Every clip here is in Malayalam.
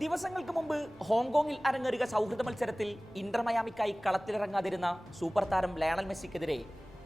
ദിവസങ്ങൾക്ക് മുമ്പ് ഹോങ്കോങ്ങിൽ അരങ്ങേറിയ സൗഹൃദ മത്സരത്തിൽ ഇന്റർ മയാമിക്കായി കളത്തിലിറങ്ങാതിരുന്ന സൂപ്പർ താരം ലയണൽ മെസ്സിക്കെതിരെ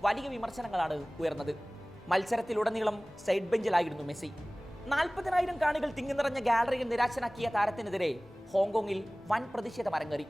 വലിയ വിമർശനങ്ങളാണ് ഉയർന്നത്. മത്സരത്തിലുടനീളം സൈഡ് ബെഞ്ചിലായിരുന്നു മെസ്സി. നാൽപ്പതിനായിരം കാണികൾ തിങ്ങി നിറഞ്ഞ ഗാലറിയിൽ നിരാശനാക്കിയ താരത്തിനെതിരെ ഹോങ്കോങ്ങിൽ വൻ പ്രതിഷേധം അരങ്ങേറി.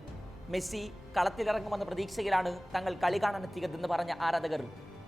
മെസ്സി കളത്തിലിറങ്ങുമെന്ന പ്രതീക്ഷയിലാണ് തങ്ങൾ കളി കാണാനെത്തിയതെന്ന് പറഞ്ഞ ആരാധകർ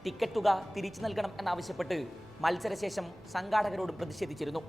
ടിക്കറ്റ് തുക തിരിച്ചു നൽകണം എന്നാവശ്യപ്പെട്ട് മത്സരശേഷം സംഘാടകരോട് പ്രതിഷേധിച്ചിരുന്നു.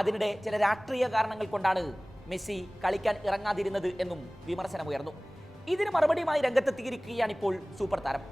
അതിനിടെ ചില രാഷ്ട്രീയ കാരണങ്ങൾ കൊണ്ടാണ് മെസ്സി കളിക്കാൻ ഇറങ്ങാതിരുന്നത് എന്നും വിമർശനമുയർന്നു ഇതിന് മറുപടിയുമായി രംഗത്തെത്തിയിരിക്കുകയാണ് ഇപ്പോൾ സൂപ്പർ താരം.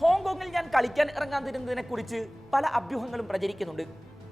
ഹോങ്കോങ്ങിൽ ഞാൻ കളിക്കാൻ ഇറങ്ങാതിരുന്നതിനെ കുറിച്ച് പല അഭ്യൂഹങ്ങളും പ്രചരിക്കുന്നുണ്ട്.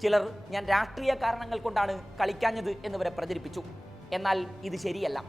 ചിലർ ഞാൻ രാഷ്ട്രീയ കാരണങ്ങൾ കൊണ്ടാണ് കളിക്കാഞ്ഞത് എന്നിവരെ പ്രചരിപ്പിച്ചു. എന്നാൽ ഇത് ശരിയല്ല.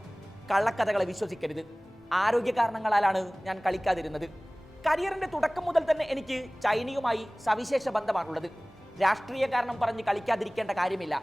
കള്ളക്കഥകളെ വിശ്വസിക്കരുത്. ആരോഗ്യ കാരണങ്ങളാലാണ് ഞാൻ കളിക്കാതിരുന്നത്. കരിയറിന്റെ തുടക്കം മുതൽ തന്നെ എനിക്ക് ചൈനയുമായി സവിശേഷ ബന്ധമാണുള്ളത്. രാഷ്ട്രീയ കാരണം പറഞ്ഞ് കളിക്കാതിരിക്കേണ്ട കാര്യമില്ല.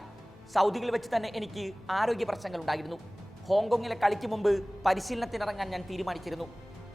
സൗദിയിൽ വെച്ച് തന്നെ എനിക്ക് ആരോഗ്യ പ്രശ്നങ്ങൾ ഉണ്ടായിരുന്നു. ഹോങ്കോങ്ങിലെ കളിക്ക് മുമ്പ് പരിശീലനത്തിനിറങ്ങാൻ ഞാൻ തീരുമാനിച്ചിരുന്നു.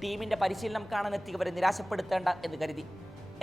ടീമിന്റെ പരിശീലനം കാണാനെത്തിയവരെ നിരാശപ്പെടുത്തേണ്ട എന്ന് കരുതി.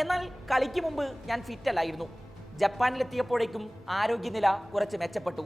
എന്നാൽ കളിക്ക് മുമ്പ് ഞാൻ ഫിറ്റല്ലായിരുന്നു. ജപ്പാനിലെത്തിയപ്പോഴേക്കും ആരോഗ്യനില കുറച്ച് മെച്ചപ്പെട്ടു.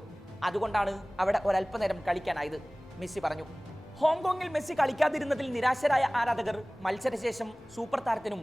അതുകൊണ്ടാണ് അവിടെ ഒരല്പനേരം കളിക്കാനായത് മെസ്സി പറഞ്ഞു. ഹോങ്കോങ്ങിൽ മെസ്സി കളിക്കാതിരുന്നതിൽ നിരാശരായ ആരാധകർ മത്സരശേഷം സൂപ്പർ താരത്തിനും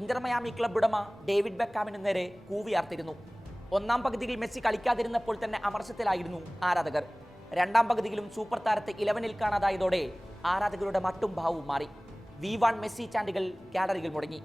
ഇന്റർമയാമി ക്ലബ് ഉടമ ഡേവിഡ് ബെക്കാമിനും നേരെ കൂവിയാർത്തിരുന്നു. ഒന്നാം പകുതിയിൽ മെസ്സി കളിക്കാതിരുന്നപ്പോൾ തന്നെ അമർഷത്തിലായിരുന്നു ആരാധകർ. രണ്ടാം പകുതിയിലും സൂപ്പർ താരത്തെ ഇലവനിൽ കാണാതായതോടെ ആരാധകരുടെ മട്ടും ഭാവവും മാറി. വി വൺ മെസ്സി ചാൻഡുകൾ ഗാലറികൾ മുടങ്ങി.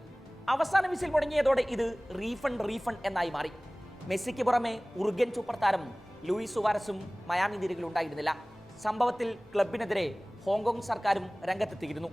അവസാന വിസിൽ മുടങ്ങിയതോടെ ഇത് റീഫണ്ട് റീഫണ്ട് എന്നായി മാറി. മെസ്സിക്ക് പുറമെ ഉറുഗൻ സൂപ്പർ താരം ലൂയിസ് സുവാരസും മയാമി നിരകളിൽ ഉണ്ടായിരുന്നില്ല. സംഭവത്തിൽ ക്ലബിനെതിരെ ഹോങ്കോങ് സർക്കാരും രംഗത്തെത്തിയിരുന്നു.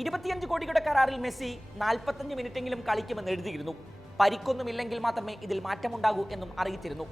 ഇരുപത്തിയഞ്ച് കോടിയുടെ കരാറിൽ മെസ്സി നാൽപ്പത്തഞ്ച് മിനിറ്റെങ്കിലും കളിക്കുമെന്ന് എഴുതിയിരുന്നു. പരിക്കൊന്നുമില്ലെങ്കിൽ മാത്രമേ ഇതിൽ മാറ്റമുണ്ടാകൂ എന്നും അറിയിച്ചിരുന്നു.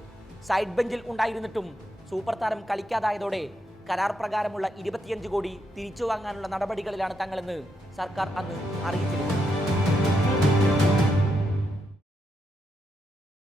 സൈഡ് ബെഞ്ചിൽ ഉണ്ടായിരുന്നിട്ടും സൂപ്പർ താരം കളിക്കാതായതോടെ കരാർ പ്രകാരമുള്ള ഇരുപത്തിയഞ്ച് കോടി തിരിച്ചു വാങ്ങാനുള്ള നടപടികളിലാണ് തങ്ങളെന്ന് സർക്കാർ അന്ന് അറിയിച്ചിരുന്നു.